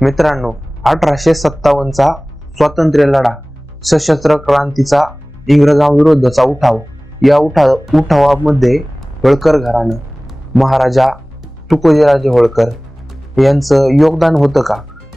मित्रांनो अठराशे सत्तावन्नचा स्वातंत्र्य लढा सशस्त्र क्रांतीचा इंग्रजांविरुद्धचा उठाव. या उठाव उठावामध्ये होळकर घराणं. महाराजा तुकोजीराजे होळकर यांचं योगदान होतं का?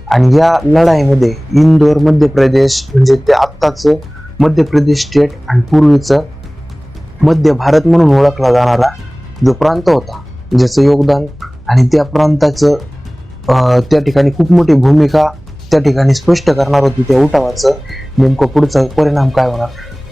आणि या लढाईमध्ये इंदोर मध्य प्रदेश म्हणजे ते आत्ताचं मध्य प्रदेश स्टेट आणि पूर्वीचं मध्य भारत म्हणून ओळखला जाणारा जो प्रांत होता ज्याचं योगदान आणि त्या प्रांताचं त्या ठिकाणी खूप मोठी भूमिका त्या ठिकाणी स्पष्ट करणार होती त्या उठावाचं. नेमकं पुढचा परिणाम काय होणार?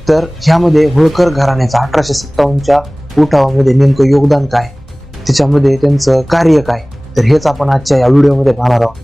तर ह्यामध्ये होळकर घराण्याचा अठराशे सत्तावन्नच्या उठावामध्ये नेमकं योगदान काय? त्याच्यामध्ये त्यांचं कार्य काय? तर हेच आपण आजच्या या व्हिडिओमध्ये पाहणार आहोत.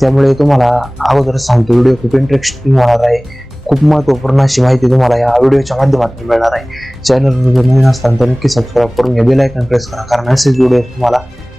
त्यामुळे तुम्हाला अगोदरच सांगतो व्हिडिओ खूप इंटरेस्टिंग होणार आहे. खूप महत्त्वपूर्ण अशी माहिती तुम्हाला या व्हिडिओच्या माध्यमातून मिळणार आहे. चॅनलवर नवीन असताना तर नक्की सबस्क्राईब करून या बेल प्रेस करा. कारण असेच व्हिडिओ तुम्हाला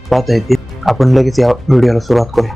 पाहता येतील. आपण लगेच या व्हिडिओला सुरुवात करूया.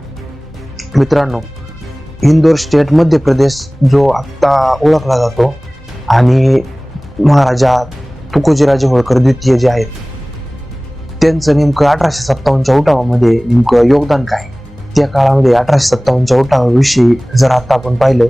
मित्रांनो इंदोर स्टेट मध्य प्रदेश जो आत्ता ओळखला जातो आणि महाराजा तुकोजीराजे होळकर द्वितीय जे आहेत त्यांचं नेमकं अठराशे सत्तावन्नच्या उठावामध्ये नेमकं योगदान काय? त्या काळामध्ये अठराशे सत्तावन्नच्या उठावाविषयी जर आता आपण पाहिलं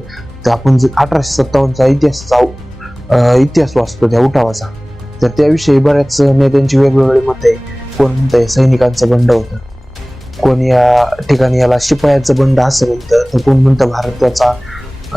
तर आपण अठराशे सत्तावन्नचा इतिहासचा इतिहास वाचतो त्या उठावाचा तर त्याविषयी बऱ्याच नेत्यांची वेगवेगळी मत आहे कोण म्हणतंय सैनिकांचं बंड होतं. कोण या ठिकाणी याला शिपायाचं बंड असं म्हणतं तर कोण म्हणतं भारताचा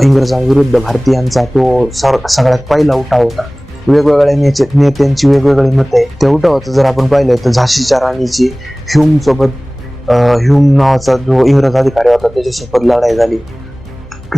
इंग्रजांविरुद्ध भारतीयांचा तो सर- सगळ्यात पहिला उठाव होता. वेगवेगळ्या नेते नेत्यांची वेगवेगळी मत आहे त्या उठावाचं जर आपण पाहिलं तर झाशीच्या राणीची ह्यूम सोबत ह्यूम नावाचा जो इंग्रज अधिकारी होता त्याच्यासोबत लढाई झाली.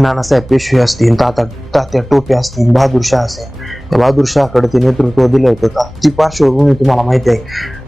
नानासाहेब पेशवे असतील तात्या तात्या टोपे असतील बहादूरशाह असेल. त्या बहादूरशाहकडे ते नेतृत्व दिलं होतं का? ती पार्श्वभूमी तुम्हाला माहिती आहे.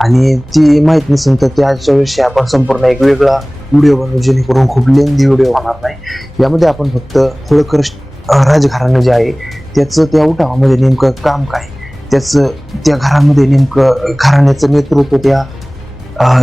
आणि ती माहीत नसेल तर त्याच्या विषयी आपण संपूर्ण एक वेगळा व्हिडिओ बनवू जेणेकरून खूप लेंदी व्हिडिओ होणार नाही. यामध्ये आपण फक्त होळकर राजघराणं जे आहे त्याचं त्या उठावामध्ये नेमकं काम काय? त्याचं त्या घरामध्ये नेमकं घराण्याचं नेतृत्व त्या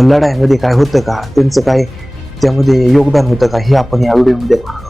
लढाईमध्ये काय होतं का? त्यांचं काय त्यामध्ये योगदान होतं का? हे आपण या व्हिडिओमध्ये पाहणार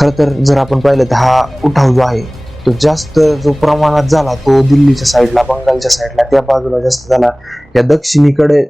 खरं तर जर आपण पाहिलं तर हा उठाव जो आहे तो जास्त जो प्रमाणात झाला तो दिल्लीच्या साईडला बंगालच्या साईडला त्या बाजूला जास्त झाला. या दक्षिणेकडे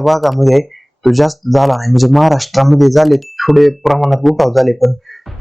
भागामध्ये तो जास्त झाला नाही. म्हणजे महाराष्ट्रामध्ये झाले थोडे प्रमाणात उठाव झाले पण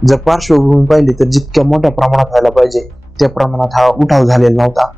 जर पार्श्वभूमी पाहिली तर जितक्या मोठ्या प्रमाणात व्हायला पाहिजे त्या प्रमाणात हा उठाव झालेला नव्हता.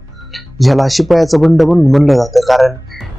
ज्याला शिपायाचं बंड म्हणून म्हणलं जातं कारण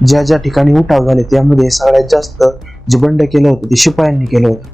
ज्या ज्या ठिकाणी उठाव झाले त्यामध्ये सगळ्यात जास्त जे बंड केलं होतं ते शिपायांनी केलं होतं.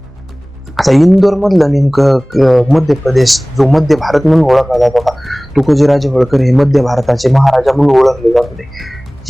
आता इंदोर मधलं नेमकं मध्य प्रदेश जो मध्य भारत म्हणून ओळखला जात होता तुकोजीराजे होळकर हे मध्य भारताचे महाराजा म्हणून ओळखले जात होते.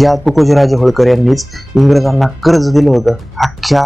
या तुकोजीराजे होळकर यांनीच इंग्रजांना कर्ज दिलं होतं. अख्ख्या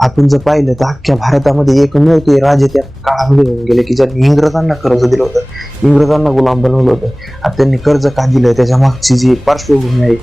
आपण जर पाहिलं तर अख्ख्या भारतामध्ये एकमेव ते राजे त्या काळामध्ये होऊन गेले की ज्यांनी इंग्रजांना कर्ज दिलं होतं. इंग्रजांना गुलाम बनवलं होतं. आता त्यांनी कर्ज का दिलं? त्याच्या मागची जी पार्श्वभूमी आहे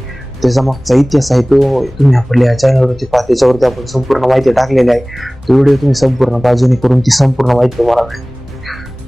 त्याचा मागचा इतिहास आहे तो. तुम्ही आपल्या चॅनलवरती पहा त्याच्यावरती आपण संपूर्ण माहिती टाकलेली आहे. तो व्हिडिओ तुम्ही संपूर्ण बाजूने जेणेकरून ती संपूर्ण माहिती तुम्हाला मिळेल.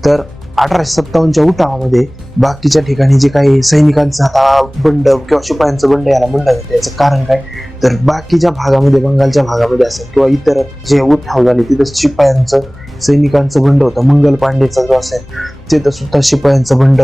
तर अठराशे सत्तावन्नच्या उठावामध्ये बाकीच्या ठिकाणी जे काही सैनिकांचा आता बंड किंवा शिपायांचं बंड याला म्हणलं जातं याचं कारण काय? तर बाकीच्या भागामध्ये बंगालच्या भागामध्ये असेल किंवा इतर जे उठाव झाले तिथं शिपायांचं सैनिकांचं बंड होतं. मंगल पांडेचा जो असेल तिथं सुद्धा शिपायांचं बंड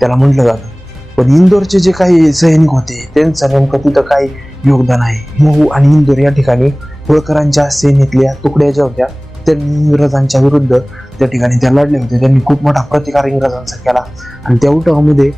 त्याला म्हटलं जातं. पण इंदोरचे जे काही सैनिक होते त्यांचं नेमकं तिथं काय योगदान आहे. महू आणि इंदोर या ठिकाणी होळकरांच्या सेनेतल्या तुकड्या ज्या होत्या त्यांनी इंग्रजांच्या विरुद्ध त्या ठिकाणी त्या लढले होते. त्यांनी खूप मोठा प्रतिकार इंग्रजांचा केला. आणि त्या उठावामध्ये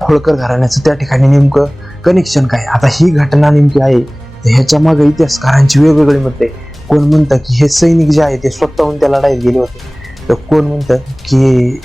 होळकर घराण्याचं त्या ठिकाणी नेमकं कनेक्शन काय? आता ही घटना नेमकी आहे ह्याच्या मागे इतिहासकारांची वेगवेगळी मते. कोण म्हणतं की हे सैनिक जे आहे ते स्वतःहून त्या लढाईत गेले होते. तर कोण म्हणतं की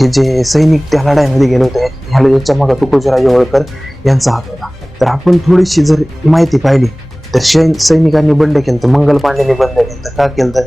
हे जे सैनिक त्या लढाईमध्ये गेले होते ह्याला याच्या मागे तुकोजीराजे होळकर यांचा हात होता. तर आपण थोडीशी जर माहिती पाहिली तर सैनिकांनी बंड केलं तर मंगल पांडेने बंड केलं तर का केलं तर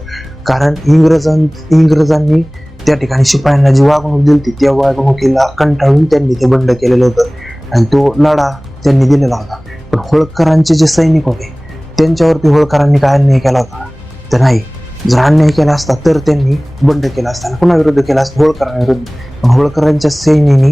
कारण इंग्रजां इंग्रजांनी त्या ठिकाणी शिपायांना जी वागणूक दिली होती त्या वागणुकीला कंटाळून त्यांनी ते बंड केलेलं होतं. आणि तो लढा त्यांनी दिलेला होता. पण होळकरांचे जे सैनिक होते त्यांच्यावरती होळकरांनी काय अन्याय केला होता? तर नाही. जर अन्याय केला असता तर त्यांनी बंड केला असता आणि कुणाविरुद्ध केला असता? होळकरांविरुद्ध. पण होळकरांच्या सैन्याने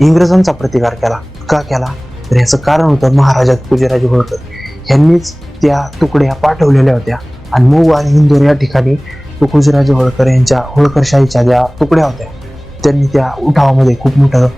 इंग्रजांचा प्रतिकार केला. का केला? तर याचं कारण होतं महाराजा तुकोजीराजे होळकर यांनीच त्या तुकड्या पाठवलेल्या होत्या. आणि मऊ आणि इंदोर या ठिकाणी तुकोजीराजे होळकर यांच्या होळकरशाहीच्या ज्या तुकड्या होत्या त्यांनी त्या उठावामध्ये खूप मोठं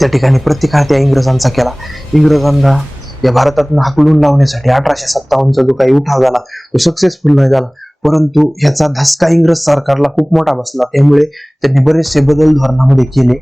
त्या ठिकाणी प्रतिकार त्या इंग्रजांचा केला. इंग्रजांना या भारतात हाकलून लावण्यासाठी अठराशे सत्तावन्नचा जो काही उठाव झाला तो सक्सेसफुल नाही झाला. परंतु ह्याचा धसका इंग्रज सरकारला खूप मोठा बसला. त्यामुळे त्यांनी बरेचसे बदल धोरणामध्ये केले.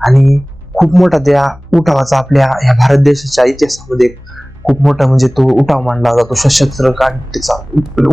आणि खूप मोठा त्या उठावाचा आपल्या ह्या भारत देशाच्या इतिहासामध्ये खूप मोठा म्हणजे तो उठाव मानला जातो. सशस्त्र क्रांतीचा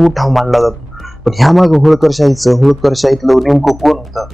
उठाव मानला जातो. पण ह्या मागे होळकरशाहीचं होळकरशाहीतलं नेमकं कोण होतं?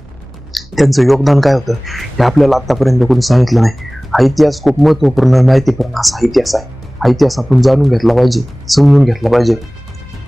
त्यांचं योगदान काय होतं? हे आपल्याला आतापर्यंत कोणी सांगितलं नाही. हा इतिहास खूप महत्त्वपूर्ण माहितीपूर्ण असा इतिहास आहे. हा इतिहास आपण जाणून घेतला पाहिजे समजून घेतला पाहिजे.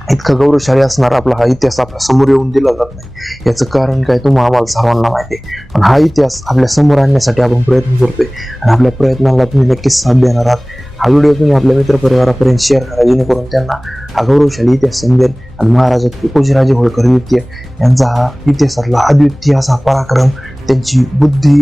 इतका गौरवशाली असणारा आपला हा इतिहास आपल्यासमोर येऊन दिला जात नाही. याचं कारण काय तुम्हाला आम्हाला सर्वांना माहिती आहे. पण हा इतिहास आपल्यासमोर आणण्यासाठी आपण प्रयत्न करतोय. आणि आपल्या प्रयत्नाला तुम्ही नक्कीच साथ देणार आहात. हा व्हिडिओ तुम्ही आपल्या मित्रपरिवारापर्यंत शेअर करा जेणेकरून त्यांना हा गौरवशाली इतिहास समजेल. आणि महाराजा तुकोजीराजे होळकर द्वितीय यांचा हा इतिहासातला अद्वितीय असा पराक्रम त्यांची बुद्धी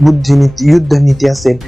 बुद्धिनीती युद्धनीती असेल.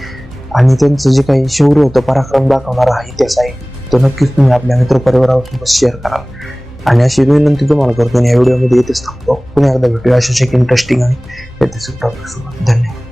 आणि त्यांचं जे काही शौर्य होतं पराक्रम दाखवणारा हा इतिहास आहे. तो नक्कीच तुम्ही आपल्या मित्रपरिवारासोबत शेअर करा. आणि अशी विनंती तुम्हाला करतो आणि या व्हिडिओमध्ये येतेच थांबतो. पुन्हा एकदा भेटूया. अशाच एक इंटरेस्टिंग आणि ऐतिहासिक टॉपिक सोबत. धन्यवाद.